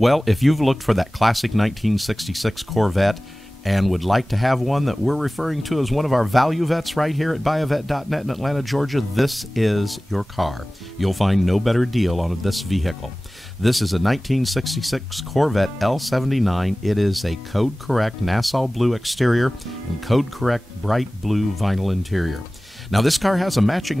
Well, if you've looked for that classic 1966 Corvette and would like to have one that we're referring to as one of our value vets right here at buyavette.net in Atlanta, Georgia, this is your car. You'll find no better deal on this vehicle. This is a 1966 Corvette L79. It is a code correct Nassau blue exterior and code correct bright blue vinyl interior. Now, this car has a matching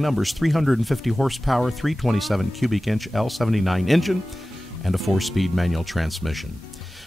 numbers 350 horsepower, 327 cubic inch L79 engine, and a four speed manual transmission.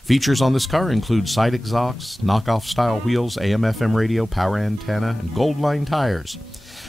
Features on this car include side exhausts, knockoff style wheels, AM FM radio, power antenna, and gold line tires.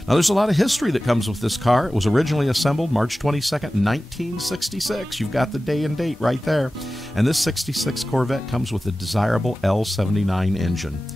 Now, there's a lot of history that comes with this car. It was originally assembled March 22nd, 1966. You've got the day and date right there. And this 66 Corvette comes with a desirable L79 engine.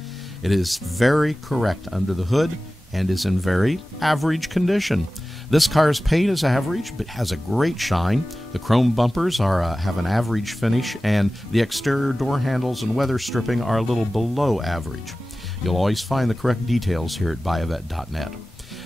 It is very correct under the hood and is in very average condition. This car's paint is average, but has a great shine. The chrome bumpers are uh, have an average finish, and the exterior door handles and weather stripping are a little below average. You'll always find the correct details here at buyavette.net.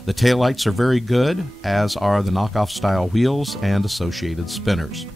The taillights are very good, as are the knockoff style wheels and associated spinners.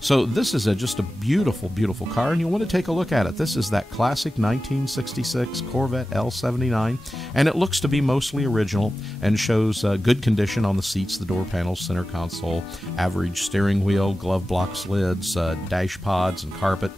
So this is a, just a beautiful, beautiful car, and you'll want to take a look at it. This is that classic 1966 Corvette L79, and it looks to be mostly original and shows uh, good condition on the seats, the door panels, center console, average steering wheel, glove box lids, uh, dash pods, and carpet.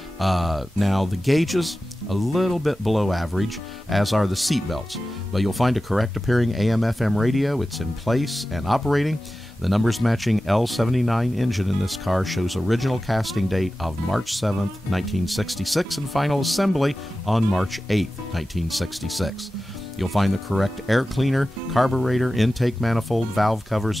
Uh, now the gauges a little bit below average, as are the seat belts. But you'll find a correct appearing AM FM radio. It's in place and operating. The numbers matching L79 engine in this car shows original casting date of March 7, 1966, and final assembly on March 8, 1966. You'll find the correct air cleaner, carburetor, intake manifold, valve covers,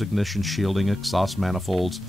ignition shielding, exhaust manifolds,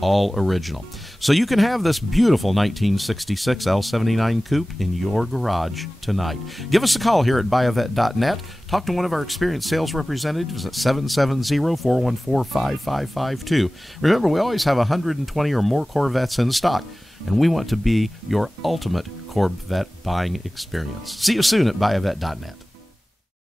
all original. So you can have this beautiful 1966 L79 coupe in your garage tonight. Give us a call here at buyavette.net. Talk to one of our experienced sales representatives at 770-414-5552. Remember, we always have 120 or more Corvettes in stock, and we want to be your ultimate Corvette buying experience. See you soon at buyavette.net.